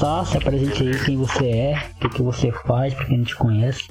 Começar, se apresente aí quem você é, o que, que você faz, pra quem não te conhece.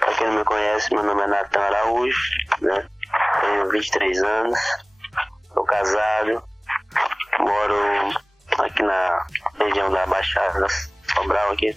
Pra quem não me conhece, meu nome é Natan Araújo, né? Tenho 23 anos, sou casado, moro aqui na região da Baixada, Sobral aqui.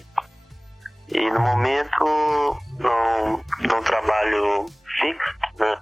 E no momento não, não trabalho fixo, né?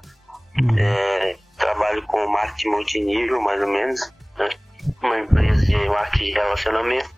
Uhum. É, trabalho com marketing multinível, mais ou menos, né? Uma empresa de marketing de relacionamento.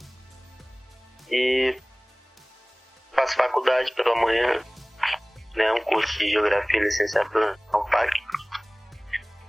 Licenciatura na UPAC.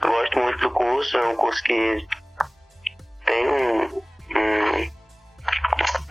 Gosto muito do curso, é um curso que tem um, um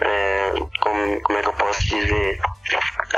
é, como, como é que eu posso dizer,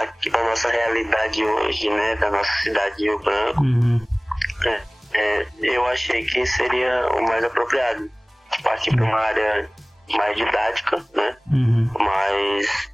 aqui da nossa realidade hoje, né, da nossa cidade de Rio Branco, Uhum. é, é, eu achei que seria o mais apropriado partir para uma área mais didática, né, Uhum. mais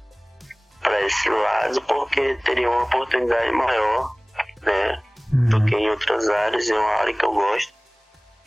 para esse lado, porque teria uma oportunidade maior, né, Uhum. que em outras áreas, é uma área que eu gosto,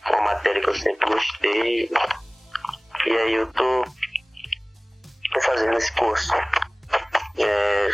é uma matéria que eu sempre gostei, e aí eu tô, tô fazendo esse curso. É,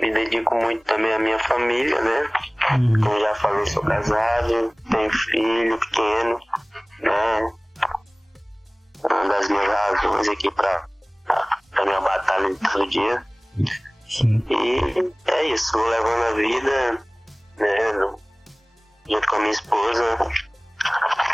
me dedico muito também à minha família, né? Uhum. Como já falei, sou casado, tenho filho pequeno, né? Uma das minhas razões aqui pra, pra minha batalha de todo dia. Sim. E é isso, vou levando a vida, né, junto com a minha esposa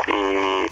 e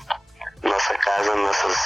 nossa casa, nossas.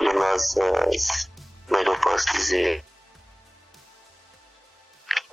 e nossas. como é que eu posso dizer?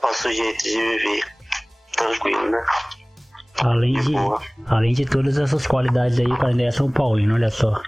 Nosso jeito de viver tranquilo, né? Além De além de todas essas qualidades aí, o cara ainda é São Paulino, olha só.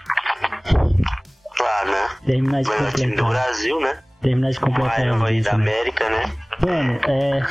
Claro, né? Terminar de time do completar. Brasil, né? Terminar de completar a Maior da né? América, né? Mano, é.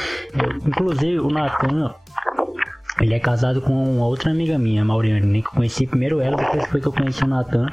Inclusive o Natan, ele é casado com uma outra amiga minha, Mauriane, né? Que eu conheci primeiro ela, depois foi que eu conheci o Natan.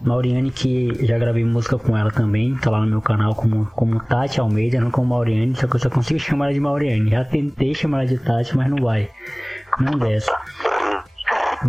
Mauriane, que já gravei música com ela também, tá lá no meu canal como, como Tati Almeida, não como Mauriane, só que eu só consigo chamar ela de Mauriane. Já tentei chamar ela de Tati, mas não vai. Não desce.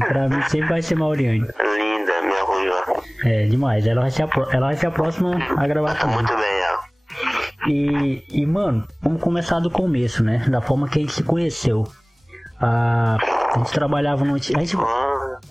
Pra mim sempre vai ser Mauriane. Linda, minha ruiva. É demais. Ela vai ser a, ela vai ser a próxima a gravar comigo. muito bem. E, e, mano, vamos começar do começo, né? Da forma que a gente se conheceu. Ah, a gente trabalhava no. A gente,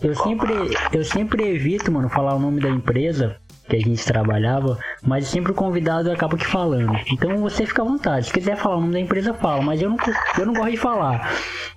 eu, sempre, eu sempre evito, mano, falar o nome da empresa que a gente trabalhava, mas sempre o convidado acaba que falando. Então você fica à vontade. Se quiser falar o nome da empresa, fala, mas eu não, eu não gosto de falar,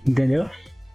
entendeu?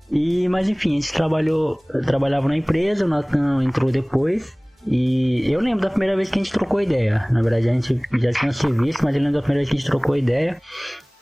E, mas enfim, a gente trabalhou, trabalhava na empresa, o Natan entrou depois. E eu lembro da primeira vez que a gente trocou ideia. Na verdade, a gente já tinha se visto, mas eu lembro da primeira vez que a gente trocou ideia.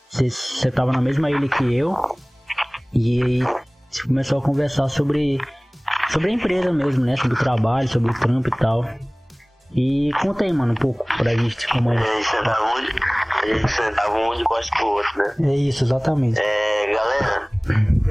Você, tava na mesma ilha que eu. E aí a gente começou a conversar sobre, sobre a empresa mesmo, né? Sobre o trabalho, sobre o trampo e tal. E conta aí, mano, um pouco pra gente como é. a gente sentava um, de- a gente sentava um de costas pro outro, né? É isso, exatamente. É, galera,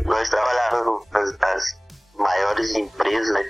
nós trabalhávamos nas, nas maiores empresas né,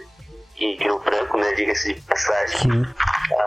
em Rio Branco, né? Diga-se de passagem. Sim.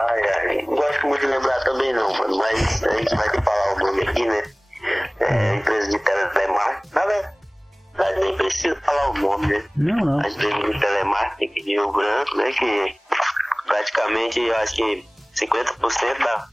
Ai, ai, não gosto muito de lembrar também não, mano, mas a gente vai falar o nome aqui, né? É, empresa de telemarketing. Na verdade, nem precisa falar o nome, né? Não, não. A empresa de telemarketing aqui de Rio Branco, né? Que praticamente eu acho que 50% da,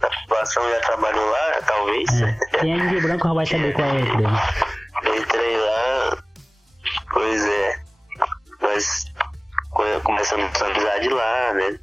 da população já trabalhou lá, talvez. É. Quem é de Rio Branco vai saber qual é a empresa. começamos nossa amizade lá, né?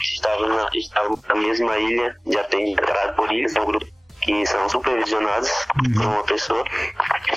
Estávamos na, estávamos na mesma ilha, já tem entrado por ilha, são grupos que são supervisionados por uma pessoa.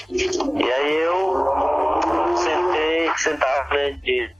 E aí eu sentei, sentava, né, de,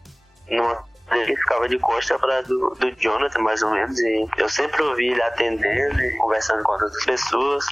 numa, ele ficava de costa para do, do Jonathan, mais ou menos, e eu sempre ouvi ele atendendo e conversando com outras pessoas,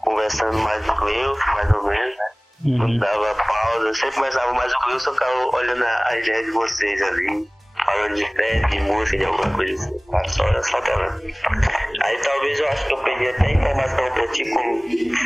conversando mais com eu, mais ou menos, né? Uhum. dava pausa, eu sempre começava mais o Wilson ficava olhando a, a ideia de vocês ali, falando de festa, de música, de alguma coisa assim. Tá Só, só tela. Aí talvez eu acho que eu perdi até informação pra ti como,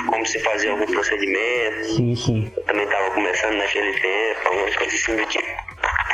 como se fazia algum procedimento. Sim, sim. Eu também tava começando naquele tempo, algumas coisas assim do tipo.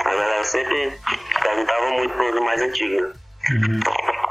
A galera sempre perguntava muito pros mais antigos. né? Uhum.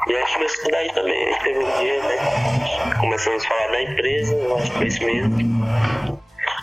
E acho que isso daí também aí teve um dia, né? Começamos a falar da empresa, eu acho que foi isso mesmo.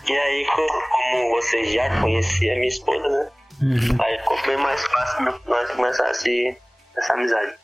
E aí, co- como você já conhecia minha esposa, né? Uhum. Aí ficou bem mais fácil nós começar a se essa amizade.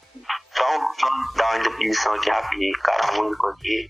só, só dar uma definição aqui rapidinho, cara único aqui.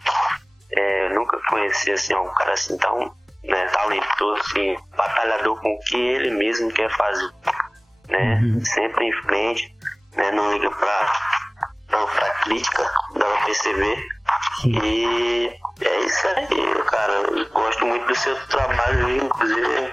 É, nunca conheci assim, um cara assim tão né, talentoso, assim, batalhador com o que ele mesmo quer fazer. Né? Uhum. Sempre em frente, né? não liga pra, pra, pra crítica, dá pra perceber. Sim. E é isso aí, cara. Eu gosto muito do seu trabalho, inclusive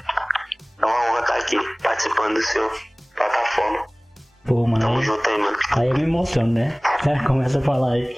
aqui participando do seu plataforma. Pô, mano. Tamo junto aí, mano. Aí eu me emociono, né? Começa a falar aí.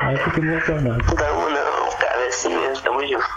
Aí eu fico emocionado. Não, não, cara, é assim mesmo, tamo junto.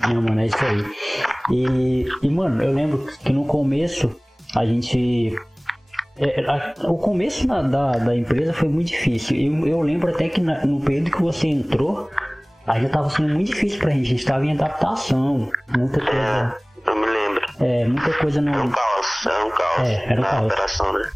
Não, mano, é isso aí. E, e mano, eu lembro que no começo a gente. É, a, o começo da, da, da, empresa foi muito difícil. Eu, eu lembro até que na, no período que você entrou, aí já tava sendo muito difícil pra gente. A gente tava em adaptação, muita coisa. É. É, muita coisa não. Era um caos, era um caos. É, era um caos. operação, né?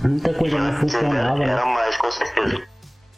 Muita coisa não funcionava. Era, era mais, com certeza.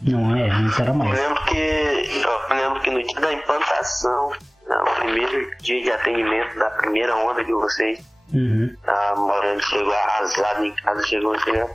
Não é, antes era mais. Eu lembro que. Eu lembro que no dia da implantação, no primeiro dia de atendimento da primeira onda de vocês, uhum. a Morando chegou arrasado em casa, chegou, chegou,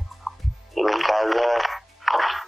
chegou em casa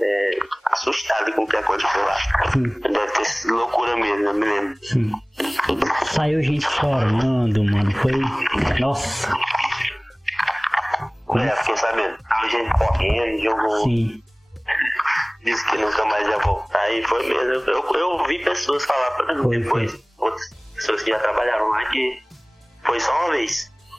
é, assustado com o que aconteceu lá. Sim. Deve ter sido loucura mesmo, eu me lembro. Sim. Saiu gente chorando, mano. Foi. Nossa. Como? É, fiquei sabendo. Tava gente correndo, jogou. Sim. Disse que nunca mais ia voltar. E foi mesmo. Eu, eu ouvi pessoas falar pra mim foi, depois, foi. outras pessoas que já trabalharam lá, que foi só uma vez.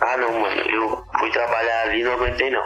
Ah não, mano, eu fui trabalhar ali e não aguentei não.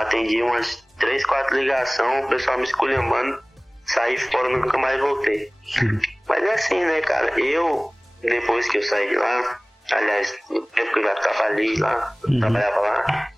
Atendi umas 3, 4 ligações, o pessoal me esculhambando, saí fora nunca mais voltei. Sim. Mas é assim, né, cara? Eu, depois que eu saí de lá, aliás, no tempo que eu já trabalhei lá, uhum. trabalhava lá,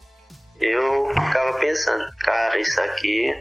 eu ficava pensando, cara, isso aqui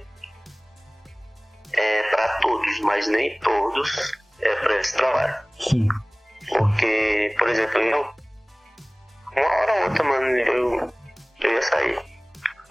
é para todos, mas nem todos é para esse trabalho. Sim. Porque, por exemplo, eu, uma hora ou outra, mano, eu, eu ia sair.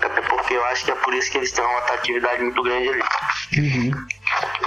Até porque eu acho que é por isso que eles têm uma atratividade muito grande ali. Uhum.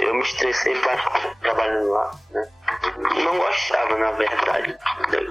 Eu me estressei pra, trabalhando lá, né? Não gostava, na verdade,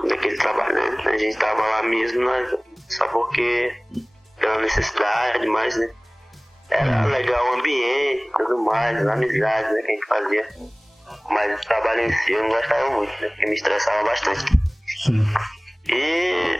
daquele trabalho, né? A gente tava lá mesmo, né? só porque pela necessidade, mas, né? Era hum. legal o ambiente, tudo mais, a amizade, né, que a gente fazia. Mas o trabalho em si eu não gostava muito, né? Porque me estressava bastante. Sim. E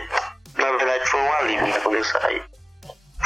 na verdade foi um alívio né, quando eu saí.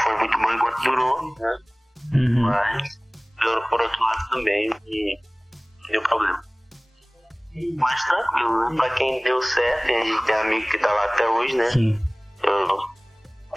Foi muito bom enquanto durou, né? Uhum. Mas por outro lado também e deu problema. Mas tranquilo, né? Pra quem deu certo, a gente tem amigo que tá lá até hoje, né? Sim. Eu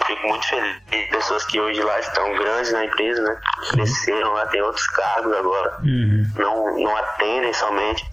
fico muito feliz. Pessoas que hoje lá estão grandes na empresa, né? Cresceram lá, tem outros cargos agora. Uhum. Não, não atendem somente.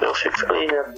Eu fico feliz, né?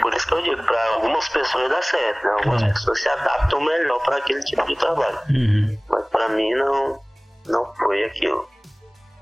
Por isso que eu digo, para algumas pessoas dá certo, né? Algumas é. pessoas se adaptam melhor para aquele tipo de trabalho. Uhum. Mas para mim não, não foi aquilo.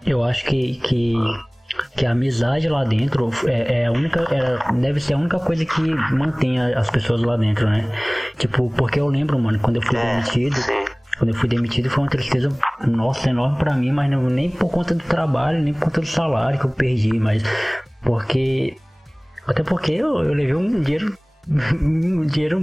Eu acho que, que que a amizade lá dentro é, é, a única é, deve ser a única coisa que mantém as pessoas lá dentro, né? Tipo, porque eu lembro, mano, quando eu fui é, demitido, sim. quando eu fui demitido foi uma tristeza, nossa, enorme para mim, mas não, nem por conta do trabalho, nem por conta do salário que eu perdi, mas porque até porque eu, eu levei um dinheiro um dinheiro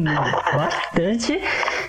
bastante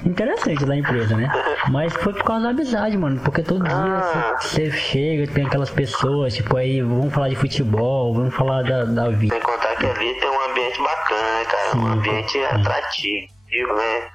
interessante da empresa, né? Mas foi por causa da amizade, mano. Porque todo dia ah. você, chega, tem aquelas pessoas, tipo, aí vamos falar de futebol, vamos falar da, da vida. Que contar que ali tem um ambiente bacana, né, cara? Sim, um ambiente sim. atrativo, né?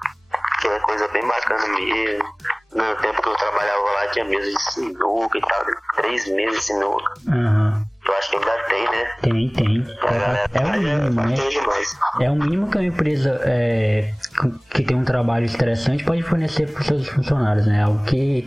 Que é coisa bem bacana mesmo. No tempo que eu trabalhava lá tinha mesa de sinuca e tal. Três meses de sinuca. Uhum. Eu acho que ainda tem, né? Tem, tem. É, é o mínimo, né? É o mínimo que uma empresa é, que tem um trabalho estressante pode fornecer para os seus funcionários, né? Algo que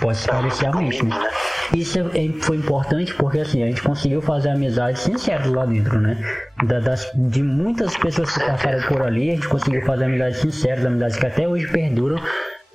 pode se parecer a mente, né? Isso é, é, foi importante porque assim, a gente conseguiu fazer amizades sinceras lá dentro, né? Da, das, de muitas pessoas que passaram por ali, a gente conseguiu fazer amizades sinceras, amizades que até hoje perduram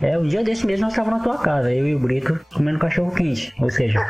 é, um dia desse mesmo nós estávamos na tua casa, eu e o Brito comendo cachorro quente. Ou seja,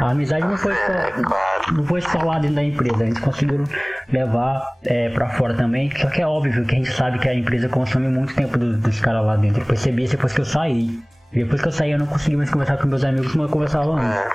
a amizade não foi só, não foi só lá dentro da empresa, a gente conseguiu levar é, para fora também. Só que é óbvio que a gente sabe que a empresa consome muito tempo do, dos caras lá dentro. Eu percebi isso depois que eu saí. Depois que eu saí eu não consegui mais conversar com meus amigos como eu conversava antes.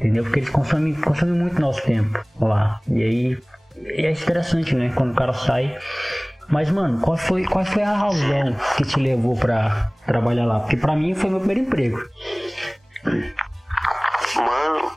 Entendeu? Porque eles consomem, consomem muito nosso tempo lá. E aí é interessante, né? Quando o cara sai mas, mano, qual foi, qual foi a razão que te levou pra trabalhar lá? Porque pra mim foi meu primeiro emprego. Mano,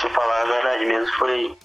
te falar a verdade mesmo, foi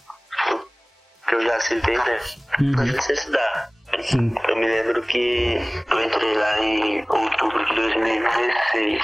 que eu já citei, né? Uhum. Necessidade. Sim. Eu me lembro que eu entrei lá em outubro de 2016.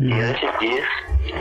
E Uhum. antes disso,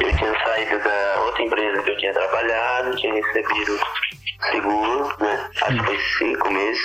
eu tinha saído da outra empresa que eu tinha trabalhado, tinha recebido seguro, né? Acho que foi cinco meses.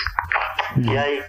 E aí,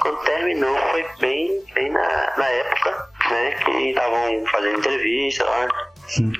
quando terminou, foi bem, bem na, na época, né? Que estavam fazendo entrevista lá. Sim.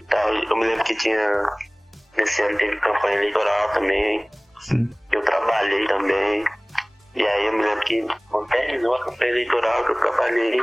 Eu me lembro que tinha. Nesse ano teve campanha eleitoral também. Sim. Eu trabalhei também. E aí eu me lembro que quando terminou a campanha eleitoral que eu trabalhei.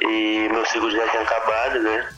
E meu seguro já tinha acabado, né?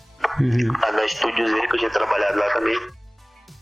Uhum. Lá Estúdios que eu tinha trabalhado lá também.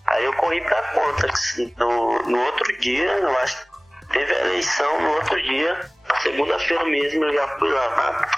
Aí eu corri pra conta. que No, no outro dia, eu acho que teve a eleição, no outro dia, segunda-feira mesmo, eu já fui lá.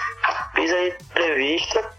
Fiz a entrevista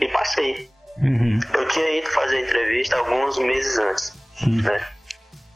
e passei. Uhum. Eu tinha ido fazer a entrevista alguns meses antes, Sim. né?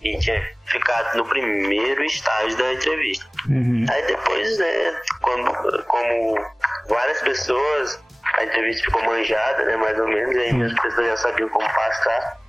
E tinha ficado no primeiro estágio da entrevista. Uhum. Aí depois, né, quando, como várias pessoas, a entrevista ficou manjada, né, mais ou menos, e aí as pessoas já sabiam como passar.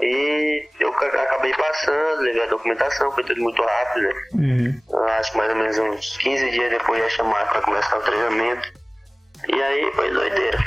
E eu ca- acabei passando, levei a documentação, foi tudo muito rápido, né? Uhum. Acho que mais ou menos uns 15 dias depois ia chamar para começar o treinamento. E aí foi doideira.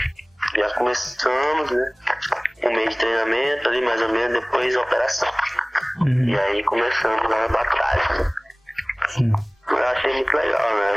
Já começamos, né? Um mês de treinamento ali, mais ou menos, depois a operação. Uhum. E aí começamos lá na batalha. Sim. Eu achei muito legal, né?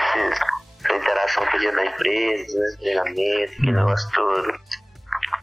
Essa interação com o dia da empresa, né? treinamento, aquele Uhum. negócio todo.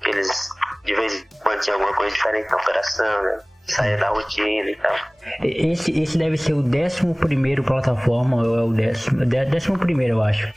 Eles, de vez em quando, tinha alguma coisa diferente na operação, né? Saia da rotina e tal. Esse, esse deve ser o décimo primeiro plataforma, ou é o décimo, dé- décimo primeiro, eu acho.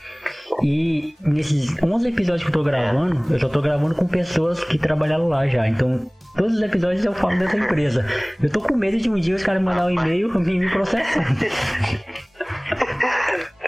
E nesses 11 episódios que eu tô gravando, eu só tô gravando com pessoas que trabalharam lá já. Então, todos os episódios eu falo dessa empresa. Eu tô com medo de um dia os caras mandar um e-mail e me processar.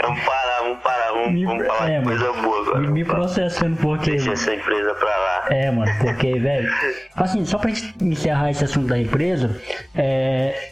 Vamos parar, vamos parar, vamos, Me- vamos falar é, de coisa mano. boa agora. Me, me processando porque. Deixa essa empresa pra lá. É, mano, porque, velho. Assim, só pra gente encerrar esse assunto da empresa, é,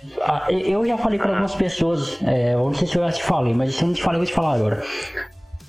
eu já falei pra algumas pessoas, é, eu não sei se eu já te falei, mas se eu não te falei, eu vou te falar agora.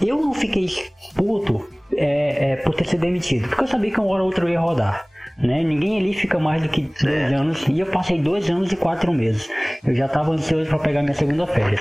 Eu não fiquei puto é, é, por ter sido demitido, porque eu sabia que uma hora ou outra eu ia rodar. Né? Ninguém ali fica mais do que dois anos, e eu passei dois anos e quatro meses. Eu já tava ansioso pra pegar minha segunda férias.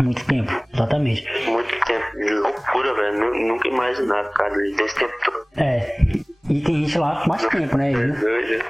Muito tempo. Exatamente. Muito tempo. Loucura, velho. Nu- Nunca imaginava, cara, desse tempo todo. É, e tem gente lá com mais tempo, né? Doido.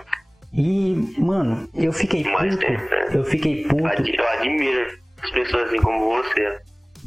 E, mano, eu fiquei Mais puto. tempo, né? Eu fiquei puto. Eu admiro as pessoas assim como você.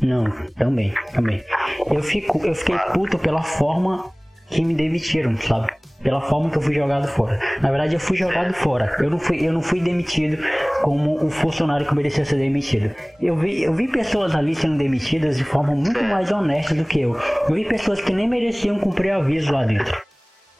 Não, também, também. Eu, fico, eu fiquei puto pela forma que me demitiram, sabe? Pela forma que eu fui jogado fora. Na verdade, eu fui jogado fora. Eu não fui, eu não fui demitido como o funcionário que merecia ser demitido. Eu vi, eu vi pessoas ali sendo demitidas de forma muito mais honesta do que eu. Eu vi pessoas que nem mereciam cumprir aviso lá dentro.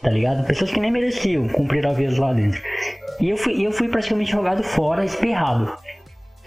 Tá ligado? Pessoas que nem mereciam cumprir aviso lá dentro. E eu fui, eu fui praticamente jogado fora, espirrado.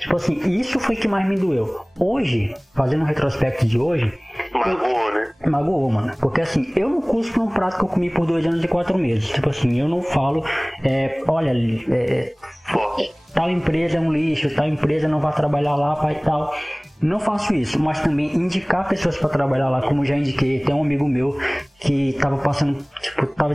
Tipo assim, isso foi que mais me doeu. Hoje, fazendo um retrospecto de hoje, Magoou, né? magoou, mano. Porque assim, eu não cuspo num prato que eu comi por dois anos e quatro meses. Tipo assim, eu não falo, é, olha, é, Forte. tal empresa é um lixo, tal empresa não vai trabalhar lá, pai e tal. Não faço isso, mas também indicar pessoas para trabalhar lá, como já indiquei. Tem um amigo meu que tava passando, tipo, tava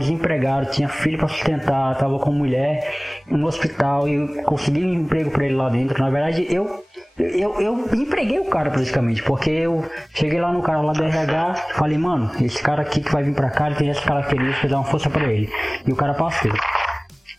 desempregado, tinha filho para sustentar, tava com mulher no hospital e eu consegui um emprego para ele lá dentro. Na verdade, eu eu, eu empreguei o cara praticamente, porque eu cheguei lá no cara lá do RH, falei, mano, esse cara aqui que vai vir pra cá, ele tem essas características, dá uma força pra ele. E o cara passou.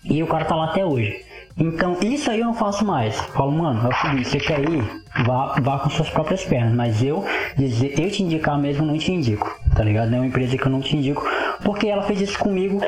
E o cara tá lá até hoje. Então, isso aí eu não faço mais. Falo, mano, é o seguinte, você quer ir? Vá, vá com suas próprias pernas. Mas eu, dizer, eu te indicar mesmo, não te indico. Tá ligado? É uma empresa que eu não te indico. Porque ela fez isso comigo.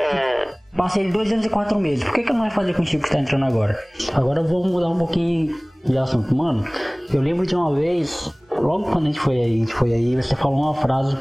Passei dois anos e quatro meses. Por que, que eu não vai fazer contigo que tá entrando agora? Agora eu vou mudar um pouquinho de assunto. Mano, eu lembro de uma vez, logo quando a gente foi aí, a gente foi aí, você falou uma frase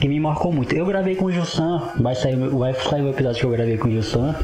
que me marcou muito. Eu gravei com o Jussan, vai sair, vai sair o episódio que eu gravei com o Jussan.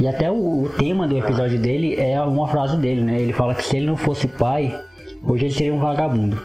E até o, o tema do episódio dele é uma frase dele, né? Ele fala que se ele não fosse pai, hoje ele seria um vagabundo.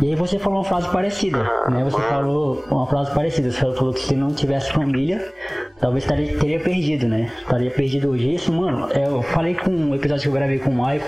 E aí você falou uma frase parecida, né? Você falou uma frase parecida. Você falou que se não tivesse família, talvez estaria, teria perdido, né? Estaria perdido hoje. Isso, mano, é, eu falei com um episódio que eu gravei com o Maico.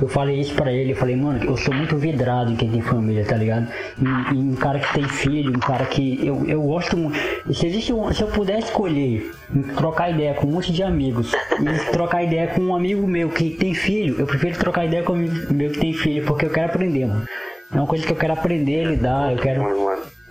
Eu falei isso pra ele, eu falei, mano, eu sou muito vidrado em quem tem família, tá ligado? Em, em um cara que tem filho, um cara que. Eu, eu gosto muito. Se existe um, Se eu puder escolher trocar ideia com um monte de amigos e trocar ideia com um amigo meu que tem filho, eu prefiro trocar ideia com um amigo meu que tem filho, porque eu quero aprender, mano. É uma coisa que eu quero aprender a lidar, eu quero.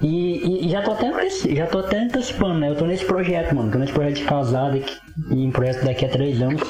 E, e, já tô até já tô até antecipando, né? Eu tô nesse projeto, mano. Tô nesse projeto de casado aqui, em projeto daqui a três anos.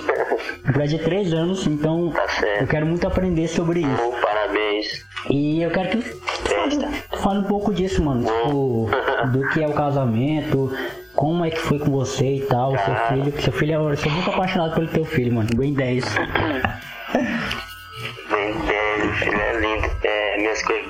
Um projeto de três anos, então tá eu quero muito aprender sobre isso. Oh, parabéns. E eu quero que tu fale um pouco disso, mano. Tipo, do que é o casamento, como é que foi com você e tal, seu filho. Seu filho, eu sou muito apaixonado pelo teu filho, mano. Bem 10.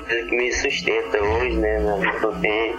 que me sustentam hoje, né, do bem.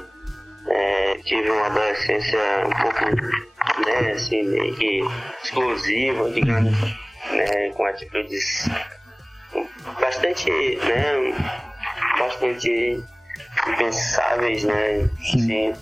É, tive uma adolescência um pouco, né, assim, meio que explosiva, digamos, né, com atitudes bastante, né, bastante impensáveis, né, assim,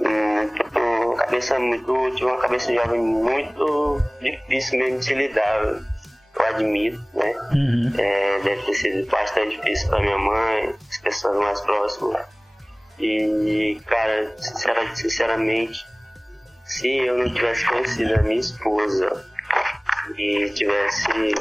uma cabeça muito, tive uma cabeça jovem muito difícil mesmo de se lidar, eu admito, né, uhum. é, deve ter sido bastante difícil para minha mãe, as pessoas mais próximas, e, cara, sinceramente, se eu não tivesse conhecido a minha esposa e tivesse,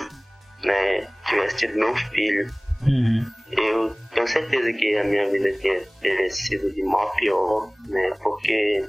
né, tivesse tido meu filho, uhum. eu tenho certeza que a minha vida teria sido de mal pior, né, porque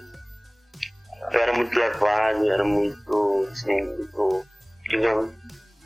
eu era muito levado, era muito, assim, muito, digamos,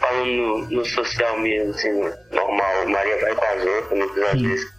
falando no, no social mesmo, assim, normal, Maria vai com as outras, muitas vezes.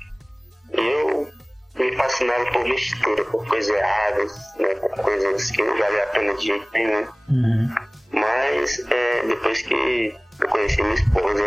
Eu me fascinava por besteira, por coisas erradas, né, por coisas que não valiam a pena de jeito nenhum. Uhum. Mas é, depois que eu conheci minha esposa,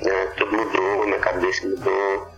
né, tudo mudou, minha cabeça mudou,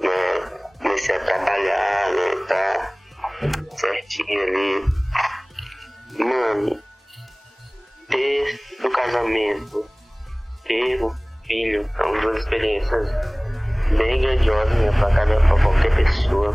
né, comecei a trabalhar, né, tá certinho ali. Mano, ter o casamento, ter o filho, são duas experiências bem grandiosa né, para cada pra qualquer pessoa.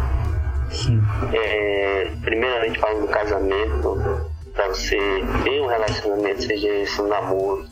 É, primeiramente falando do casamento, para você ter um relacionamento, seja esse um namoro,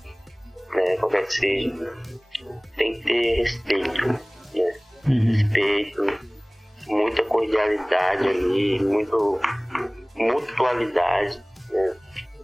né, qualquer que seja, tem que ter respeito, né? Uhum. Respeito, muita cordialidade ali, muito mutualidade, né?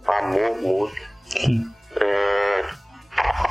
amor mútuo. É,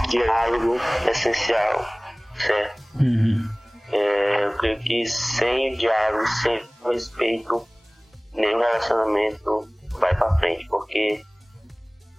diálogo essencial, certo? Uhum. É, eu creio que sem o diálogo, sem o respeito, nenhum relacionamento vai para frente, porque,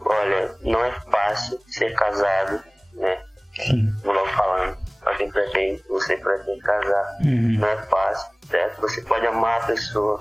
olha, não é fácil ser casado, né? Sim. Logo falando, pra quem pretende, você pretende casar, uhum. não é fácil, certo? Você pode amar a pessoa,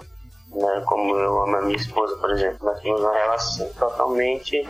né? Como eu amo a minha esposa, por exemplo, nós temos uma relação totalmente,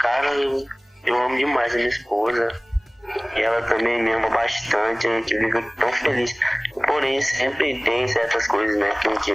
cara, eu, amo demais a minha esposa, e ela também me ama bastante, a gente vive tão feliz. Porém, sempre tem certas coisas, né? Que a gente,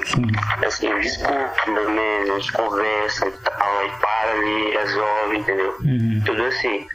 assim, disputa, né? A gente conversa e tal, aí para ali, resolve, entendeu? Uhum. Tudo assim.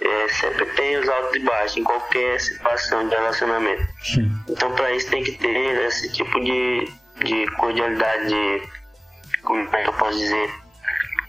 É, sempre tem os altos e baixos em qualquer situação de relacionamento. Sim. Então, para isso, tem que ter esse tipo de, de cordialidade, de, como é que eu posso dizer?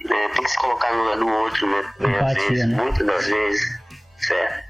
É, tem que se colocar no lugar do outro, né? Empatia, vezes, né? Muitas das vezes, certo?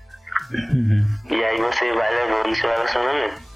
Uhum. E aí você vai levando seu relacionamento.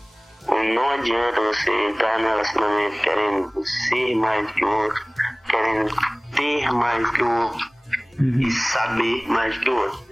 Não adianta você entrar no relacionamento querendo ser mais que o outro, querendo ter mais que o outro uhum. e saber mais que o outro.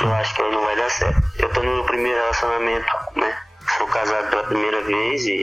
Eu acho que não vai dar certo. Eu tô no meu primeiro relacionamento, né? Sou casado pela primeira vez e,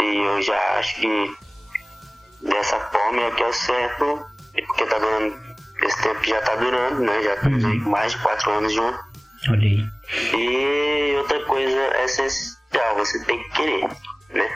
e eu já acho que dessa forma é o que é certo, porque tá durando, esse tempo já tá durando, né? Já estamos uhum. mais de quatro anos juntos. Olhei. E outra coisa essencial, você tem que querer, né?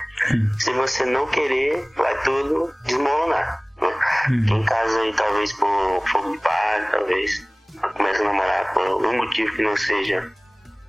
Se você não querer, vai tudo desmoronar. Né? Hum. Quem casa aí talvez por fogo de palha, talvez começa a namorar por algum motivo que não seja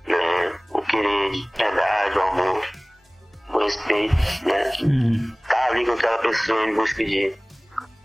né, o querer de verdade, o amor, o respeito, né? Hum. Tá ali com aquela pessoa em busca de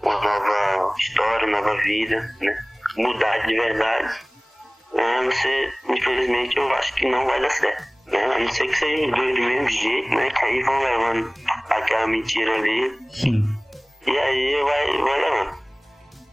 uma nova história, nova vida, né? Mudar de verdade né, você, infelizmente, eu acho que não vai dar certo. Né? A não ser que seja os dois do mesmo jeito, né? Que aí vão levando aquela mentira ali. Sim. E aí vai, vai levando.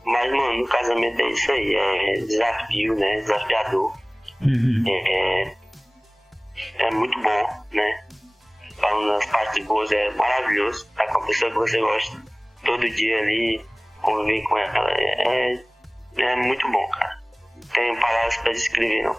Mas, mano, no casamento é isso aí, é desafio, né? Desafiador. Uhum. É, é muito bom, né? Falando nas partes boas, é maravilhoso. Estar com a pessoa que você gosta todo dia ali, conviver com ela, é, é muito bom, cara. Não tenho palavras para descrever, não.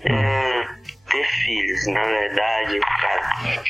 É, ter filhos, na verdade, cara,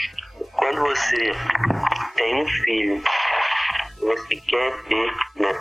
quando você tem um filho, você quer ter, né?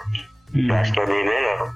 Eu acho que é bem melhor.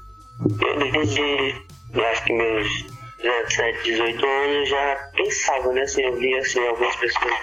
Eu desde, eu acho que meus 17, 18 anos já pensava, né? Assim, eu via assim, algumas pessoas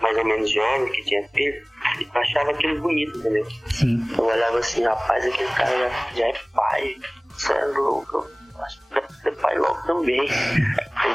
mais ou menos jovens que tinham filho, e achava aquilo bonito, entendeu? Sim. Eu olhava assim, rapaz, aquele cara já, é pai, você é louco, eu acho que deve ser pai logo também.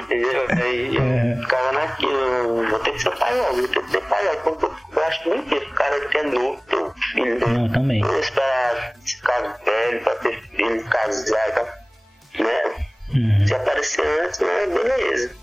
Entendeu? Aí eu ficava naquilo, vou ter que ser pai logo, vou ter que ser pai logo. Porque eu acho muito que o cara que é novo, ter um filho, né? Não, também. Esperar ficar velho pra ter filho, casar, tá? né? Uhum. Se aparecer antes, né? Beleza.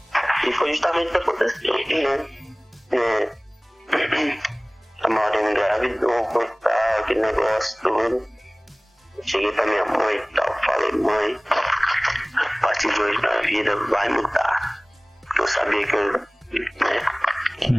E foi justamente o que aconteceu, né? É, a Maureen engravidou tal, aquele negócio todo. Cheguei pra minha mãe e tal, falei, mãe, a partir de hoje minha vida vai mudar. Eu sabia que eu, né?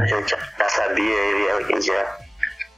A gente já, sabia, eu e ela, que já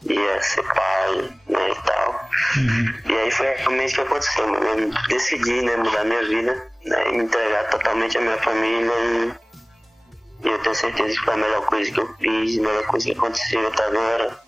ia ser pai, né, e tal. Uhum. E aí foi realmente o que aconteceu, mano. Eu decidi, né, mudar minha vida, né, me entregar totalmente à minha família e, e eu tenho certeza que foi a melhor coisa que eu fiz, a melhor coisa que aconteceu até agora.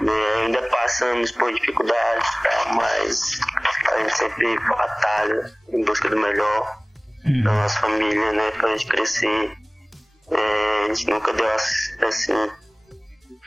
E ainda passamos por dificuldades, tá? mas a gente sempre batalha em busca do melhor da Uhum. nossa família, né, pra gente crescer. É, a gente nunca deu assim,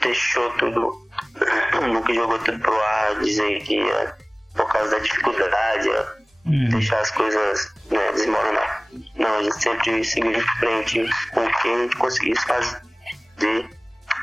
deixou tudo, nunca jogou tudo pro ar, dizer que é por causa da dificuldade, é Uhum. deixar as coisas né, desmoronar. Não, a gente sempre seguiu em frente com o que a gente conseguisse fazer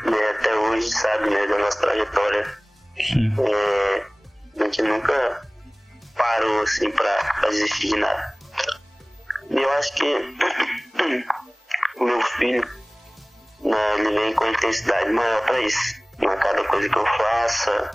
né, até hoje, sabe, né, da nossa trajetória. Sim. É, a gente nunca parou assim pra, pra desistir de nada. E eu acho que o meu filho, né, ele vem com intensidade maior pra isso. Né, cada coisa que eu faça,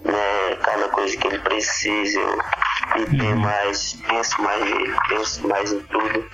né, cada coisa que ele precisa, eu entendo mais, penso mais nele, penso mais em tudo.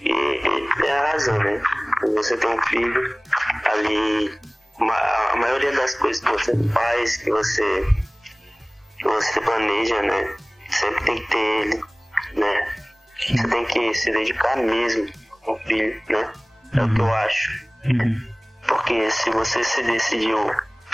E, e é a razão, né? Quando você tem um filho, ali a maioria das coisas que você faz, que você que você planeja, né? Sempre tem que ter ele, né? Você tem que se dedicar mesmo ao filho, né? É o que eu acho. Uhum. Porque se você se decidiu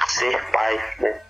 ser pai, né?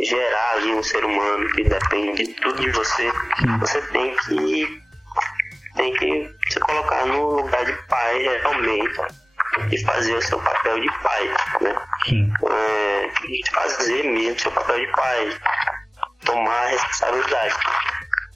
Gerar ali um ser humano que depende de tudo de você, você tem que tem que se colocar no lugar de pai realmente e fazer o seu papel de pai, né? É, fazer mesmo seu papel de pai, tomar a responsabilidade.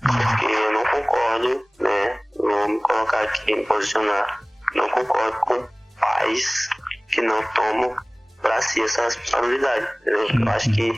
Porque eu não concordo, né? Vou me colocar aqui, me posicionar. Não concordo com pais que não tomam pra si essa responsabilidade. entendeu? Eu acho que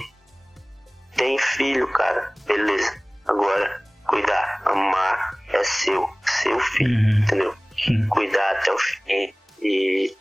tem filho, cara, beleza. Agora, cuidar, amar é seu, seu filho, Uhum. entendeu? Sim. cuidar até o fim e,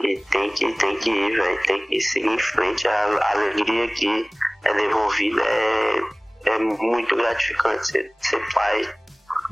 e tem que tem que ir, velho, tem que seguir em frente. A, a alegria que é devolvida é, é muito gratificante ser, ser pai.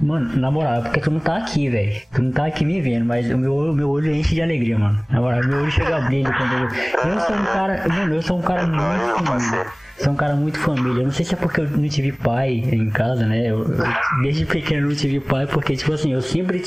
Mano, na moral, é porque tu não tá aqui, velho. Tu não tá aqui me vendo, mas o meu, o meu olho enche de alegria, mano. Na moral, meu olho chega a brilho quando eu. Eu sou um cara. Mano, eu sou um cara muito família. parceiro. Sou um cara muito família. Eu não sei se é porque eu não tive pai em casa, né? Eu, eu- desde pequeno eu não tive pai, porque, tipo assim, eu sempre.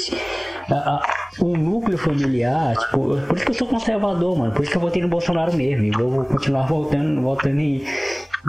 A, a, o núcleo familiar, tipo, por isso que eu sou conservador, mano. Por isso que eu votei no Bolsonaro mesmo. E vou continuar voltando, voltando em,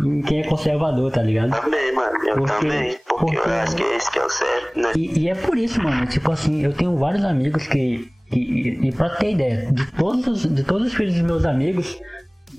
em quem é conservador, tá ligado? Também, mano, eu Porque- também, porque, porque- eu acho que é esse que é o certo, né? E, e é por isso, mano, tipo assim, eu tenho vários amigos que. que- E, e pra ter ideia, de todos, os, de todos os filhos dos meus amigos,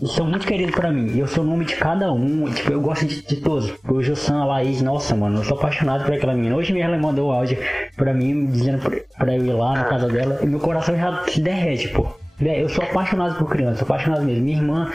são muito queridos pra mim. Eu sou o nome de cada um, tipo, eu gosto de, de todos. O Jussan, a Laís, nossa, mano, eu sou apaixonado por aquela menina. Hoje mesmo ela mandou um áudio pra mim, dizendo pra, pra eu ir lá na casa dela, e meu coração já se derrete, pô. Véi, eu sou apaixonado por criança, sou apaixonado mesmo. Minha irmã,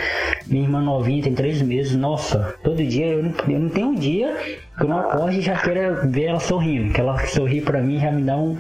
minha irmã novinha, tem três meses, nossa, todo dia, eu não, eu não tenho um dia que eu não acorde e já queira ver ela sorrindo, que ela sorri pra mim já me dá um.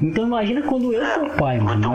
Então imagina quando eu for pai, mano.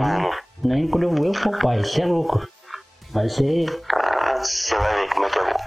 Imagina, quando eu, eu for pai, você é louco. Vai ser. Você vai ver como é que é bom.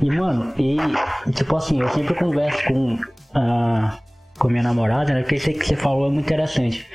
E mano, e tipo assim, eu sempre converso com. ah, com a minha namorada, né? Porque isso que você falou é muito interessante.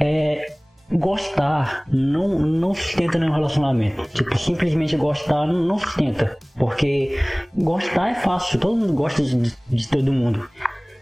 É, gostar não, não sustenta nenhum relacionamento. Tipo, simplesmente gostar não, não sustenta. Porque gostar é fácil, todo mundo gosta de, de todo mundo.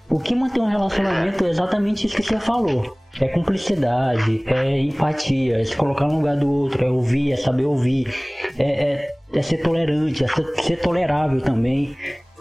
O que mantém um relacionamento é exatamente isso que você falou. É cumplicidade, é empatia, é se colocar no lugar do outro, é ouvir, é saber ouvir, é, é, é ser tolerante, é ser, ser tolerável também.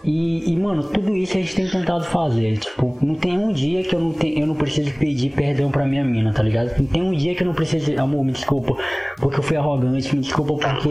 E, e, mano, tudo isso a gente tem tentado fazer. Tipo, não tem um dia que eu não, tenho, eu não preciso pedir perdão pra minha mina, tá ligado? Não tem um dia que eu não preciso. Amor, me desculpa porque eu fui arrogante, me desculpa porque.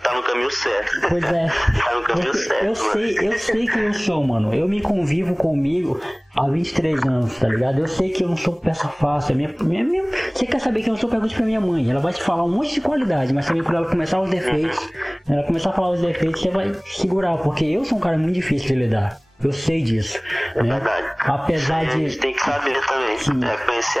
Tá no caminho certo. Pois é. tá no caminho certo. Eu mano. sei, eu sei que eu sou, mano. Eu me convivo comigo há 23 anos, tá ligado? Eu sei que eu não sou peça fácil. Minha, minha, minha... Você quer saber que eu não sou pergunte pra minha mãe. Ela vai te falar um monte de qualidade, mas também quando ela começar os defeitos, uhum. ela começar a falar os defeitos, você vai segurar, porque eu sou um cara muito difícil de lidar. Eu sei disso. É né? verdade. Apesar de. A gente tem que saber também. Sim. É conhecer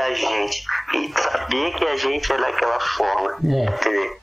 a gente. E saber que a gente é daquela forma. É. Entendeu?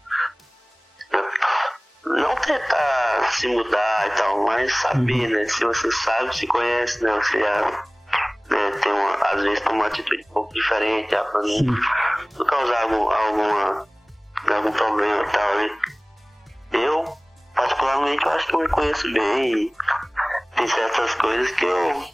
Não tentar se mudar e tal, mas saber, uhum. né? Se você sabe, se conhece, né? Você já né, tem uma, às vezes tem uma atitude um pouco diferente, já pra não, não causar algum, alguma, algum problema e tal. E eu, particularmente, eu acho que eu me conheço bem e tem certas coisas que eu,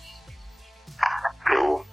eu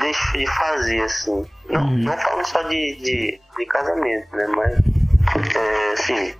deixo de fazer, assim. Não, uhum. não falo só de, de, de casamento, né? Mas, é, assim,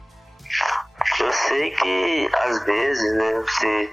eu sei que às vezes, né, você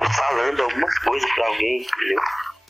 falando alguma coisa pra alguém, entendeu?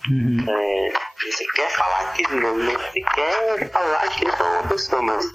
Uhum. É, você quer falar aquilo, não, não, você quer falar aquilo pra uma pessoa, mas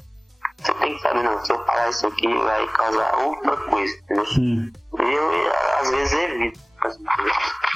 você tem que saber, não, se eu falar isso aqui vai causar outra coisa, entendeu? Sim. Eu, às vezes, evito assim,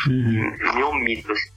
uhum. me omito, assim.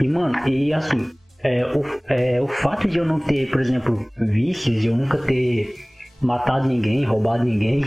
E, mano, e assim, é, o, é, o fato de eu não ter, por exemplo, vícios, de eu nunca ter matado ninguém, roubado ninguém,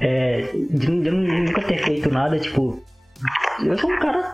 é, de, de nunca ter feito nada, tipo, eu sou um cara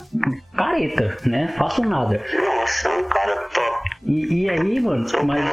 careta, né? Faço nada. Nossa, um cara top. E, e aí, mano, sou mas.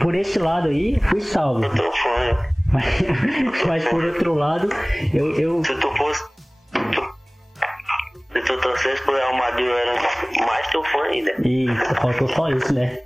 Por esse lado aí, fui salvo. Eu tô fã. Mas, mas por outro lado, eu. eu... Se tu fosse. Se tu torcesse pro Real Madrid, eu era mais teu fã ainda. E faltou só isso, né?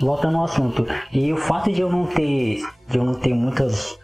Voltando ao assunto. E o fato de eu não ter. De eu não ter muitas.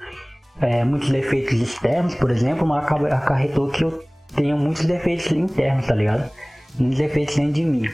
É, muitos defeitos externos, por exemplo, acarretou que eu tenho muitos defeitos internos, tá ligado? Muitos defeitos dentro de mim.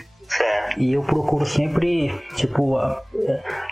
E eu procuro sempre, tipo, a,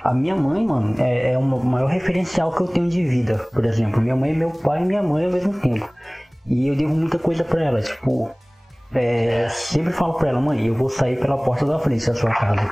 a minha mãe, mano, é, é o maior referencial que eu tenho de vida, por exemplo. Minha mãe é meu pai e minha mãe ao mesmo tempo. E eu devo muita coisa pra ela, tipo, é, sempre falo pra ela, mãe, eu vou sair pela porta da frente da sua casa.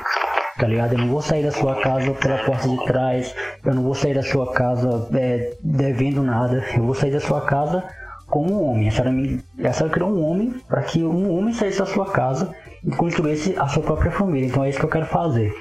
Tá ligado? Eu não vou sair da sua casa pela porta de trás, eu não vou sair da sua casa é, devendo nada, eu vou sair da sua casa como um homem. A senhora, me, a senhora criou um homem para que um homem saísse da sua casa e construísse a sua própria família. Então é isso que eu quero fazer.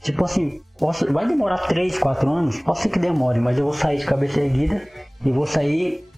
Tipo assim, posso, vai demorar 3, 4 anos? Pode ser que demore, mas eu vou sair de cabeça erguida e vou sair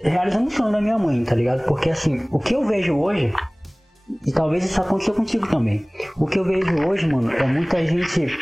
realizando o sonho da minha mãe, tá ligado? Porque assim, o que eu vejo hoje, e talvez isso aconteça contigo também, o que eu vejo hoje, mano, é muita gente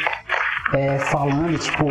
é, falando, tipo,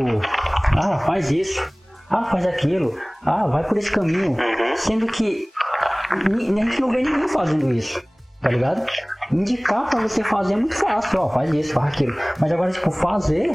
ah, faz isso, ah, faz aquilo, ah, vai por esse caminho. Uhum. Sendo que a gente não vê ninguém fazendo isso, tá ligado? Indicar pra você fazer é muito fácil, ó, faz isso, faz aquilo. Mas agora, tipo, fazer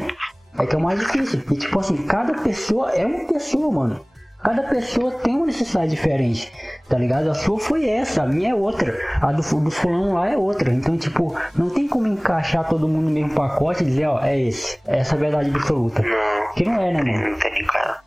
é que é o mais difícil. E tipo assim, cada pessoa é uma pessoa, mano. Cada pessoa tem uma necessidade diferente, tá ligado? A sua foi essa, a minha é outra, a do, do fulano lá é outra. Então, tipo, não tem como encaixar todo mundo no mesmo pacote e dizer, ó, é esse, é essa a verdade absoluta. Não. Que não é, né, mano? Não tem, cara.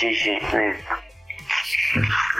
De jeito nenhum.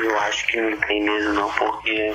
Eu acho que não tem mesmo não, porque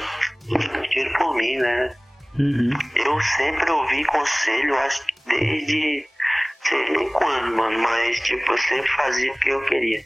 tiro por mim, né? Uhum. Eu sempre ouvi conselho, acho que desde sei nem quando, mano, mas tipo, eu sempre fazia o que eu queria.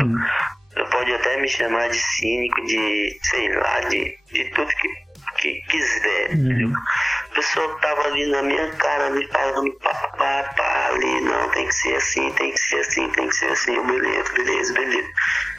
Uhum. Pode até me chamar de cínico, de sei lá, de, de tudo que, que quiser, uhum. entendeu? A pessoa tava ali na minha cara me falando pá, pá, ali, não, tem que ser assim, tem que ser assim, tem que ser assim, eu, beleza, beleza, beleza.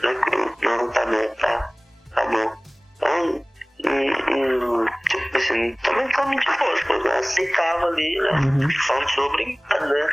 Tranquilo, não, tá bom, tá, tá bom. Então, hum, hum, tipo assim, também tava muito boa, porque eu aceitava ali, né? Uhum. Sou obrigado, né?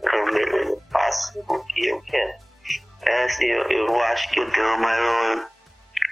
Então, beleza, faço o que eu quero. É assim, eu, eu acho que eu tenho uma maior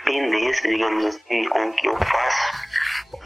tendência, digamos assim, com o que eu faço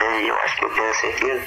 é, eu acho que eu tenho certeza,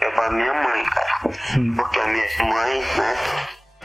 é pra minha mãe, cara. Sim. Porque a minha mãe, né?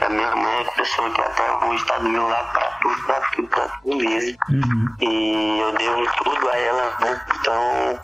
A minha mãe é a pessoa que até hoje está do meu lado pra tudo, pra tudo, pra tudo mesmo. Uhum. E eu devo tudo a ela, né? Então,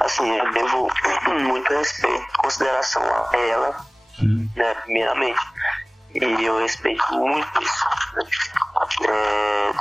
assim, eu devo muito respeito, consideração a ela, Sim. né? Primeiramente. E eu respeito muito isso. Né? É,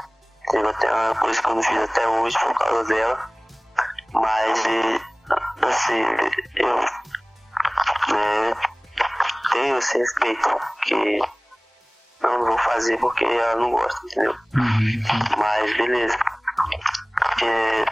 teve até uma coisa que eu não fiz até hoje por causa dela. Mas, assim, eu né, tenho esse respeito que eu não vou fazer porque ela não gosta, entendeu? Uhum. Mas beleza. É,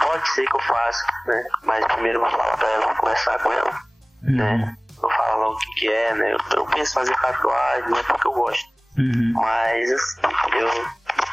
pode ser que eu faça, né? Mas primeiro eu vou falar pra ela, vou conversar com ela, Uhum. né? Vou falar logo o que, que é, né? Eu, eu penso em fazer tatuagem, não é porque eu gosto. Uhum. Mas assim, eu,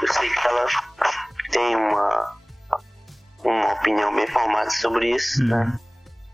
eu sei que ela tem uma, uma opinião bem formada sobre isso, né? Uhum.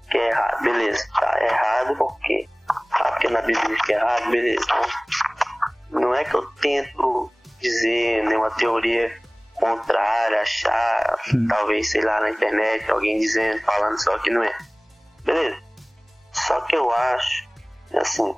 Que é errado, beleza. Tá errado porque. Ah, porque na Bíblia diz que é errado, beleza. Então, não é que eu tento dizer nenhuma teoria contrária, achar, Sim. talvez, sei lá, na internet, alguém dizendo, falando só que não é. Beleza. Só que eu acho, assim,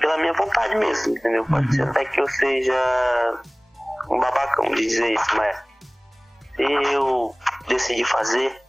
pela minha vontade mesmo, entendeu? Pode Uhum. ser até que eu seja um babacão de dizer isso, mas se eu decidir fazer,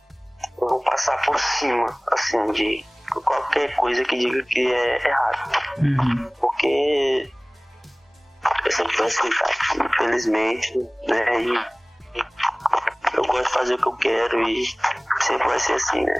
eu vou passar por cima, assim, de qualquer coisa que diga que é errado. Uhum. Porque eu sempre assim, cara, infelizmente, né? E eu gosto de fazer o que eu quero e sempre vai ser assim, né?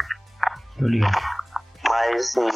Tô ligado. Mas assim,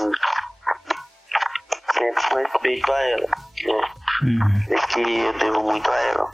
sempre com respeito a ela, né? Uhum. É que eu devo muito a ela.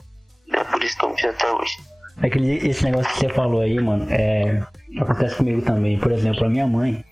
É por isso que eu me fiz até hoje. Aquele, esse negócio que você falou aí, mano, é, acontece comigo também. Por exemplo, a minha mãe,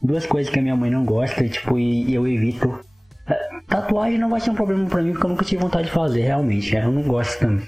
duas coisas que a minha mãe não gosta, tipo, e, e eu evito. É, Tatuagem não vai ser um problema pra mim porque eu nunca tive vontade de fazer, realmente. é, Eu não gosto também.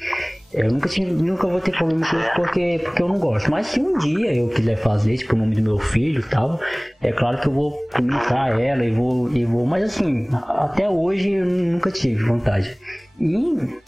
Eu nunca, tive, nunca vou ter problema com isso porque, porque eu não gosto. Mas se um dia eu quiser fazer, tipo, o nome do meu filho e tal, é claro que eu vou comunicar ela e vou, e vou. Mas assim, até hoje eu nunca tive vontade. E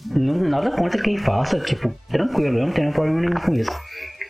não, nada contra quem faça, tipo, tranquilo, eu não tenho problema nenhum com isso.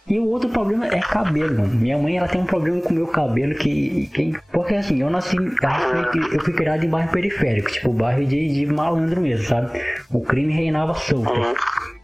E o outro problema é cabelo, mano. Minha mãe, ela tem um problema com o meu cabelo que... que porque assim, eu nasci... Eu fui, criado em bairro periférico, tipo, bairro de, de malandro mesmo, sabe? O crime reinava solto.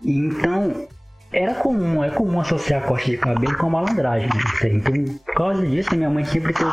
E Então, era comum, é comum associar corte de cabelo com malandragem, né? Então, por causa disso, minha mãe sempre teve...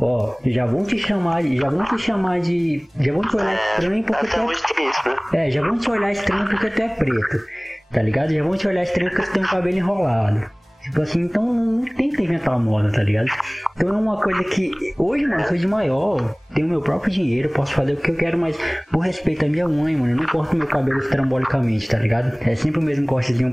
Ó, já vão te chamar de... Já vão te chamar de... Já vão te olhar estranho porque tu é né? é, já vão te olhar estranho porque tu é preto, tá ligado? Já vão te olhar estranho porque tu tem o cabelo enrolado. Tipo assim, então não tenta inventar moda, tá ligado? Então é uma coisa que hoje, mano, eu sou de maior, tenho meu próprio dinheiro, posso fazer o que eu quero, mas por respeito à minha mãe, mano, eu não corto meu cabelo estrambolicamente, tá ligado? É sempre o mesmo cortezinho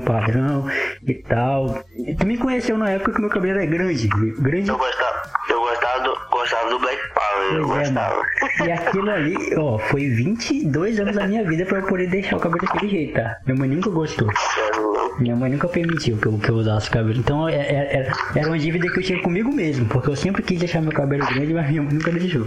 padrão e tal. E tu me conheceu na época que meu cabelo era grande, grande Eu gostava, eu gostava do, gostava do Black Power, eu Pois é, gostava. mano. E aquilo ali, ó, foi 22 anos da minha vida pra eu poder deixar o cabelo daquele jeito, tá? Minha mãe nunca gostou. É. Minha mãe nunca permitiu que eu, que eu usasse cabelo. Então é- é- era, era uma dívida que eu tinha comigo mesmo, porque eu sempre quis deixar meu cabelo grande, mas minha mãe nunca deixou.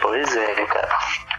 Poaí é, cara.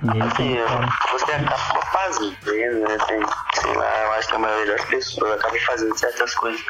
E aí, Assim, então, cara, você acaba fazendo, né? Tem, sei lá, eu acho que a maioria das pessoas acaba fazendo certas coisas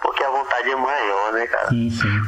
porque a vontade é maior, né, cara? sim, sim.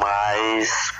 Mas,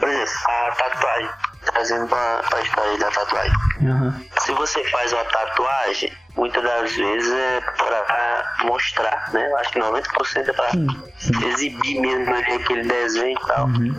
por exemplo, a tatuagem, trazendo pra, pra história da tatuagem. Aham. Se você faz uma tatuagem, muitas das vezes é pra mostrar, né? Eu acho que 90% é sim. exibir mesmo aquele desenho e tal. Uhum.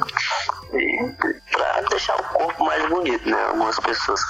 E pra deixar o corpo mais bonito, né? Algumas pessoas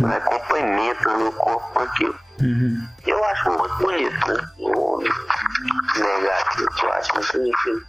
né, complementam o corpo com aquilo. Uhum. Eu acho muito bonito, né? Vou negar aquilo que eu acho muito bonito.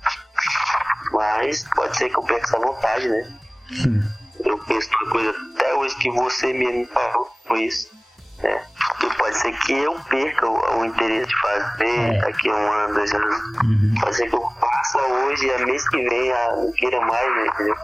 Mas pode ser que eu perca essa vontade, né? Sim. Eu penso uma coisa até hoje que você mesmo falou isso. Né? E pode ser que eu perca o, o interesse de fazer É. daqui a um ano, dois anos. Uhum. Pode ser que eu faça hoje e a mês que vem ah, não queira mais, né? Entendeu?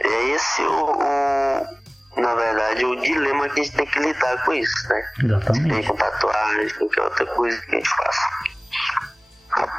É esse o, o, na verdade, o dilema que a gente tem que lidar com isso, né? Tem Exatamente. com tatuagem, qualquer outra coisa que a gente faça.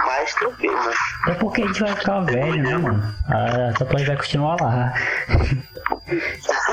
Mais tranquilo? É porque a gente vai ficar velho, né, mano? A tatuagem vai continuar lá.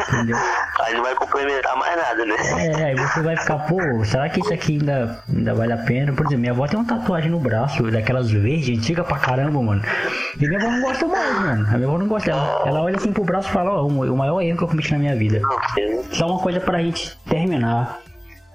Entendeu? Aí não vai complementar mais nada, né? É, aí você vai ficar, pô, será que isso aqui ainda, ainda vale a pena? Por exemplo, minha avó tem uma tatuagem no braço, daquelas verdes, antiga pra caramba, mano. E minha avó não gosta mais, mano. A minha avó não gosta. Ela, ela olha assim pro braço e fala, ó, o maior erro que eu cometi na minha vida. Só uma coisa pra gente terminar.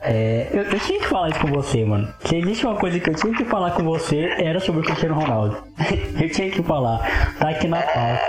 É, eu, eu, tinha que falar isso com você, mano. Se existe uma coisa que eu tinha que falar com você, era sobre o Cristiano Ronaldo. eu tinha que falar. Tá aqui na pauta.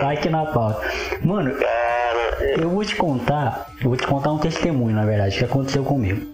Tá aqui na pauta. Mano, eu vou te contar. Eu vou te contar um testemunho, na verdade, que aconteceu comigo.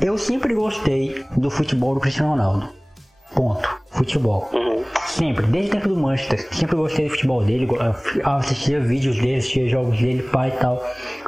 Eu sempre gostei do futebol do Cristiano Ronaldo. Ponto. Futebol. Uhum. Sempre, desde o tempo do Manchester. Sempre gostei do futebol dele. Assistia vídeos dele, assistia jogos dele, pai e tal.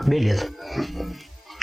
Beleza.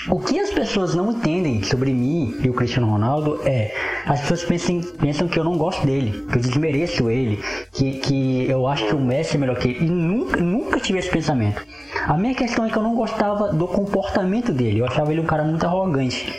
O que as pessoas não entendem sobre mim e o Cristiano Ronaldo é as pessoas pensam, pensam que eu não gosto dele, que eu desmereço ele, que, que eu acho que o Messi é melhor que ele. E nunca, nunca tive esse pensamento. A minha questão é que eu não gostava do comportamento dele. Eu achava ele um cara muito arrogante,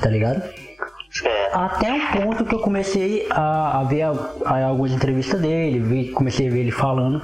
tá ligado? Até um ponto que eu comecei a, a ver a, a, algumas entrevistas dele, vi, comecei a ver ele falando,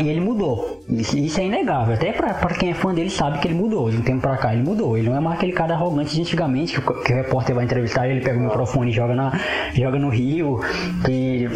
e ele mudou. Isso, isso é inegável. Até pra, pra, quem é fã dele sabe que ele mudou. De um tempo pra cá ele mudou. Ele não é mais aquele cara arrogante de antigamente, que, que o repórter vai entrevistar ele, pega o microfone e joga, na, joga no Rio. Que,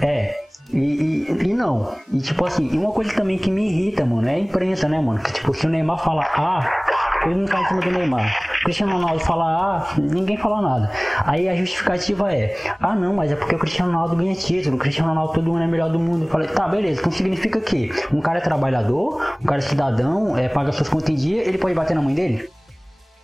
é, e, e, e, não. E tipo assim, e uma coisa também que me irrita, mano, é a imprensa, né, mano? Que tipo, se o Neymar fala A, ele não cai em cima do Neymar. Cristiano Ronaldo fala A, ninguém fala nada. Aí a justificativa é, ah não, mas é porque o Cristiano Ronaldo ganha título, o Cristiano Ronaldo todo ano é melhor do mundo. Eu falei, tá, beleza, então significa que um cara é trabalhador, um cara é cidadão, é, paga suas contas em dia, ele pode bater na mãe dele?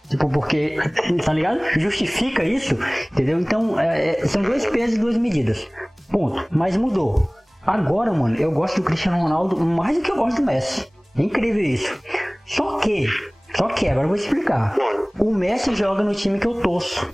Tipo, porque, tá ligado? Justifica isso, entendeu? Então, é, é são dois pesos e duas medidas. Ponto. Mas mudou. Agora, mano, eu gosto do Cristiano Ronaldo mais do que eu gosto do Messi. É incrível isso. Só que, só que, agora eu vou explicar. O Messi joga no time que eu torço.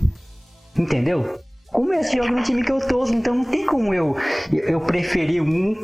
Entendeu? O Messi joga no time que eu torço, então não tem como eu, eu preferir um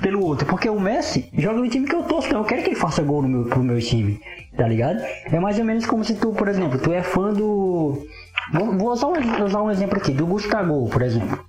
pelo outro. Porque o Messi joga no time que eu torço, então eu quero que ele faça gol no meu, pro meu time. Tá ligado? É mais ou menos como se tu, por exemplo, tu é fã do. Vou, vou usar, um, usar um exemplo aqui, do Gustavo, por exemplo.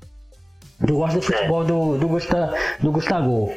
Tu gosta do futebol do, do, Gusta, do Gustavo.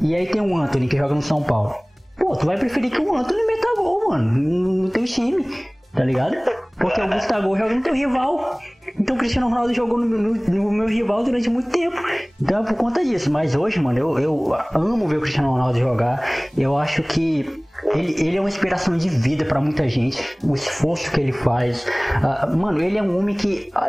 E aí tem o Anthony que joga no São Paulo. Pô, tu vai preferir que o Anthony meta gol, mano, no teu time, tá ligado? Porque o Gustavo joga no teu rival. Então o Cristiano Ronaldo jogou no, no, no, meu rival durante muito tempo. Então é por conta disso. Mas hoje, mano, eu, eu amo ver o Cristiano Ronaldo jogar. Eu acho que ele, ele é uma inspiração de vida para muita gente. O esforço que ele faz. Uh, mano, ele é um homem que. Uh,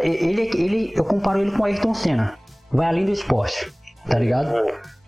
ele, ele, eu comparo ele com o Ayrton Senna vai além do esporte, tá ligado?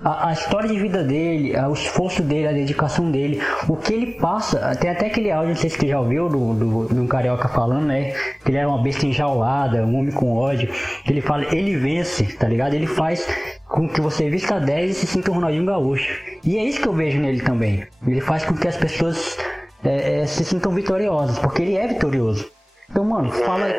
A, a, história de vida dele, o esforço dele, a dedicação dele, o que ele passa, tem até aquele áudio, não sei se você já ouviu, do, do, do um carioca falando, né? Que ele era uma besta enjaulada, um homem com ódio. Ele fala, ele vence, tá ligado? Ele faz com que você vista 10 e se sinta um Ronaldinho Gaúcho. E é isso que eu vejo nele também. Ele faz com que as pessoas é, é, se sintam vitoriosas, porque ele é vitorioso. Então, mano, fala,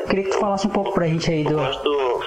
queria que tu falasse um pouco pra gente aí do,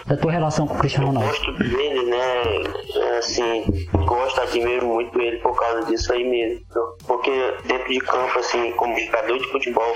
da tua relação com o Cristiano Ronaldo. Eu gosto dele, né? Assim, gosto, admiro muito ele por causa disso aí mesmo. Porque dentro de campo, assim, como jogador de futebol,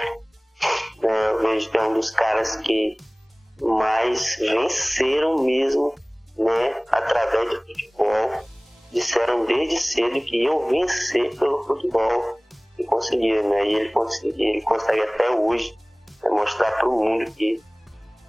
né, eu vejo que é um dos caras que mais venceram mesmo, né? Através do futebol. Disseram desde cedo que iam vencer pelo futebol. E conseguiram, né? E ele, consegue, ele consegue até hoje é mostrar para o mundo que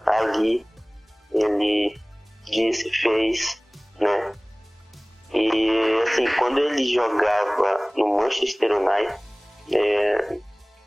ali ele disse, fez, né? E assim, quando ele jogava no Manchester United, é,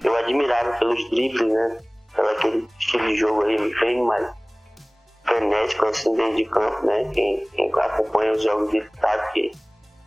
eu admirava pelos dribles, né? Pelo aquele estilo de jogo aí bem mais frenético assim dentro de campo, né? Quem, quem acompanha os jogos dele sabe que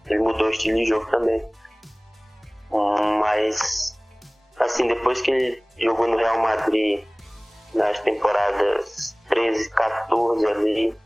ele mudou o estilo de jogo também. Mas assim, depois que ele jogou no Real Madrid nas temporadas 13, 14 ali,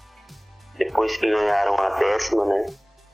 depois que ganharam a décima, né?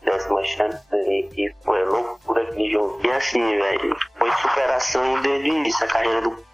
Décima chance e foi loucura aquele jogo. E assim, velho, foi superação desde o início, a carreira do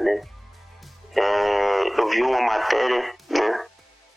né? É, eu vi uma matéria, né?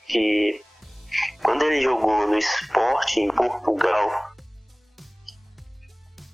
Que quando ele jogou no esporte em Portugal,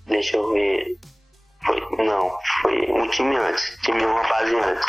deixa eu ver, foi, não, foi um time antes, time uma base antes.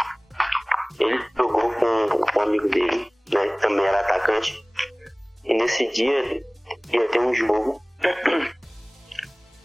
Ele jogou com, com um amigo dele, né, que também era atacante. nesse dia ia ter um jogo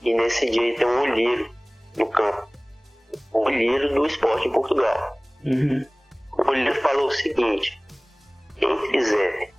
e nesse dia ia ter um olheiro no campo. O olheiro do esporte em Portugal. Uhum. O olheiro falou o seguinte, quem fizer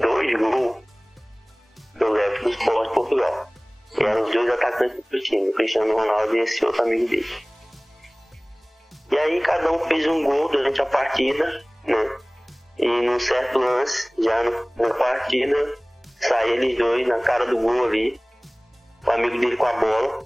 dois gols, eu levo pro esporte em Portugal. E eram os dois atacantes do time, o Cristiano Ronaldo e esse outro amigo dele. E aí cada um fez um gol durante a partida, né? E num certo lance, já na partida, sai eles dois na cara do gol ali, o amigo dele com a bola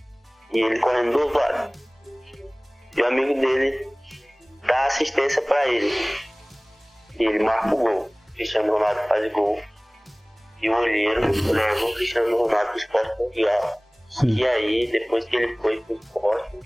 e ele correndo do lado. E o amigo dele dá assistência para ele. E ele marca o gol. Cristiano Ronaldo faz gol. E o olheiro leva o Cristiano Ronaldo pro esporte mundial. Sim. E aí, depois que ele foi pro esporte,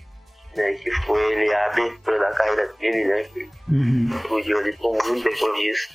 né, que foi ele a abertura da carreira dele, né? Que Uhum. explodiu ali pro mundo depois disso.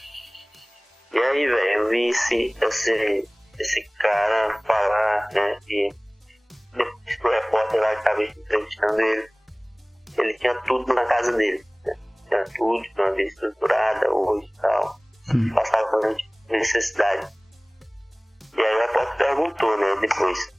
E aí, velho, eu vi esse, esse, esse cara falar, né? E depois que o repórter lá que tava entrevistando ele, ele tinha tudo na casa dele. Né? Tinha tudo uma vida estruturada hoje e tal. Sim. Passava por necessidade. E aí o repórter perguntou, né, depois.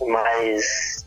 Mas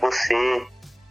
você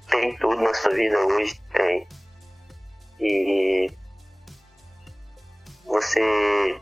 tem tudo na sua vida hoje? Tem. E você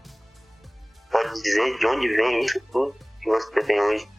pode dizer de onde vem isso tudo que você tem hoje?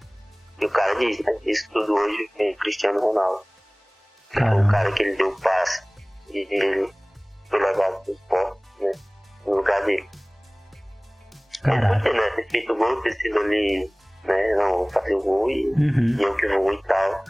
E o cara diz, né? Isso tudo hoje vem do Cristiano Ronaldo. O Caramba. cara que ele deu o passe e ele foi levado pro esporte, né? No lugar dele. Caraca. Né? Ter feito o gol, ter sido ali, né? Não, fazer o gol e, Uhum. e eu que vou e tal.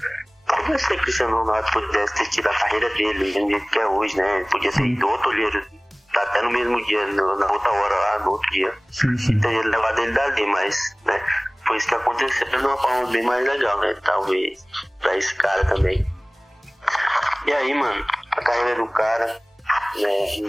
Como se o Cristiano Ronaldo pudesse ter tido a carreira dele do jeito que é hoje, né? Ele podia ter ido outro olheiro, tá até no mesmo dia, no- na outra hora lá, no outro dia. Sim, sim. Teria levado ele dali, mas, né? Foi isso que aconteceu de uma forma bem mais legal, né? Talvez pra esse cara também. E aí, mano, a carreira do cara, né?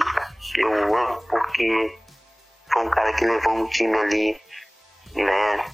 Eu amo porque foi um cara que levou um time ali, né?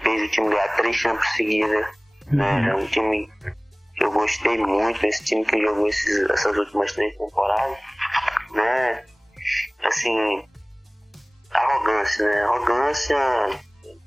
Fez o time ganhar três champions seguidas, né? É um time que eu gostei muito, esse time que jogou esses, essas últimas três temporadas, né? Assim, arrogância, né? Arrogância,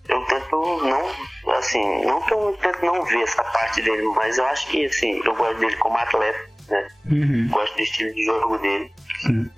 eu tento não, assim, não que eu tento não ver essa parte dele, mas eu acho que, assim, eu gosto dele como atleta, né? Uhum. Gosto do estilo de jogo dele. Sim.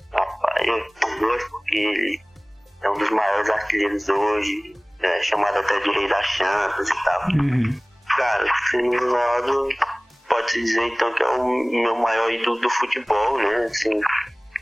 Eu gosto porque ele é um dos maiores artilheiros hoje, é chamado até de rei da Champions e tal. Uhum. Cara, o Cristiano Ronaldo pode-se dizer então que é o meu maior ídolo do futebol, né? Assim,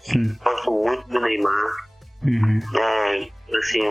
Sim. gosto muito do Neymar. Uhum. É, assim,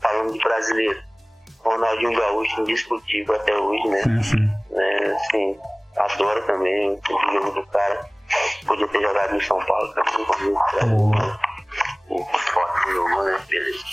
falando de brasileiro, Ronaldinho Gaúcho indiscutível até hoje, né? Sim, sim. É, assim, adoro também o jogo do cara. Podia ter jogado no São Paulo também, como Boa. O forte jogo, né? Beleza.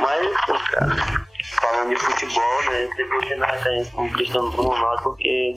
Mas, cara, falando de futebol, né? Vou ter na referência com o Cristiano Ronaldo porque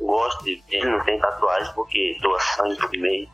gosto dele, não tem tatuagem porque doa sangue por meio.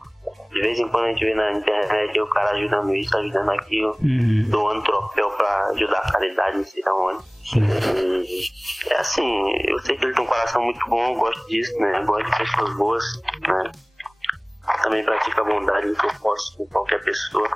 De vez em quando a gente vê na internet o cara ajudando isso, ajudando aquilo, Uhum. doando troféu pra ajudar a caridade, não sei aonde. Sim. E, é assim, eu sei que ele tem um coração muito bom, gosto disso, né? Gosto de pessoas boas, né? Também pratica a bondade eu posso com qualquer pessoa.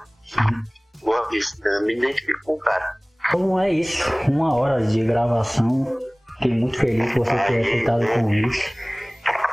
Gosto disso, né? Me identifico com o cara. Bom, é isso. Uma hora de gravação. Fiquei muito feliz por você ter aceitado o convite.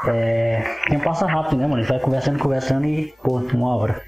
É... Tempo passa rápido, né, mano? A gente vai conversando, conversando e, pô, uma hora.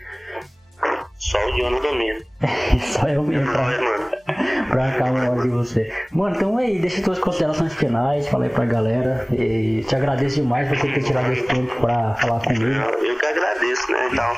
Só o Diono domina. Só eu mesmo pra, mano? Pra cá hora de você. Mano, então é aí, deixa suas considerações finais, fala aí pra galera. E te agradeço demais por você ter tirado esse tempo pra falar comigo. Eu que agradeço, né? Então,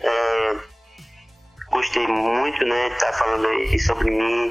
é, gostei muito, né? De estar falando aí sobre mim,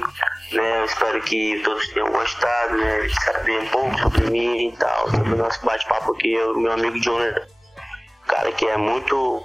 né? Eu espero que todos tenham gostado, né? De saber um pouco sobre mim e tal, sobre o nosso bate-papo aqui. O meu amigo John é um cara que é muito.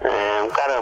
É, um cara.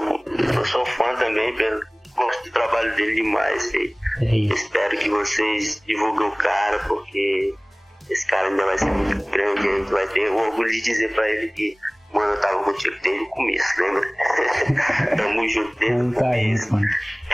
Eu sou fã também, pelo, gosto do trabalho dele demais. E É isso. espero que vocês divulguem o cara, porque esse cara ainda vai ser muito grande. A gente vai ter o orgulho de dizer pra ele que, mano, eu tava contigo desde o começo, lembra? Tamo junto desde o começo. mano.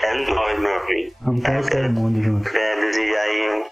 É nóis, meu amigo. Vamos cair todo mundo junto. É, desejar aí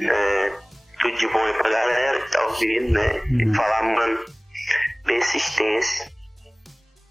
é, tudo de bom aí pra galera que tá ouvindo, né? Uhum. E falar, mano, persistência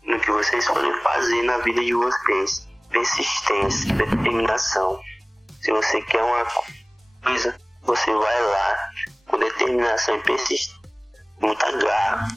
no que vocês podem fazer na vida de vocês. persistência, determinação. Se você quer uma coisa, você vai lá com determinação e persistência, muita garra,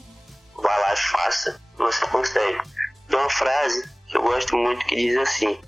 vai lá e faça, você consegue. Tem uma frase que eu gosto muito que diz assim,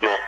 né?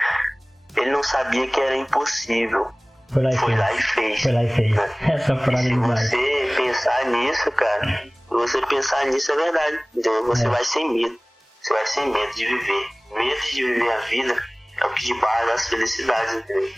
Ele não sabia que era impossível. Foi lá e Foi fez. lá e fez. Foi lá e fez. né? Essa frase é Se você pensar nisso, cara, se você pensar nisso é verdade. Então você É. vai sem medo. Você vai sem medo de viver. Medo de viver a vida é o que te barra das felicidades, entendeu?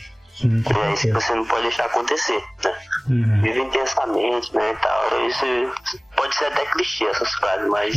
E é isso que você não pode deixar acontecer, né? Uhum. Vive intensamente, né, e tal. Isso pode ser até clichê essas frases, mas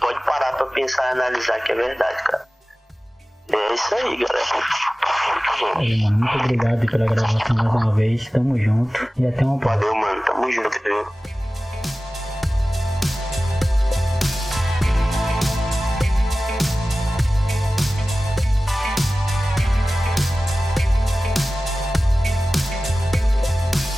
pode parar pra pensar e analisar que é verdade, cara. É isso aí, galera. Aí, mano, muito obrigado pela gravação mais uma vez. Tamo junto e até uma próxima. Valeu, mano. Tamo junto, viu?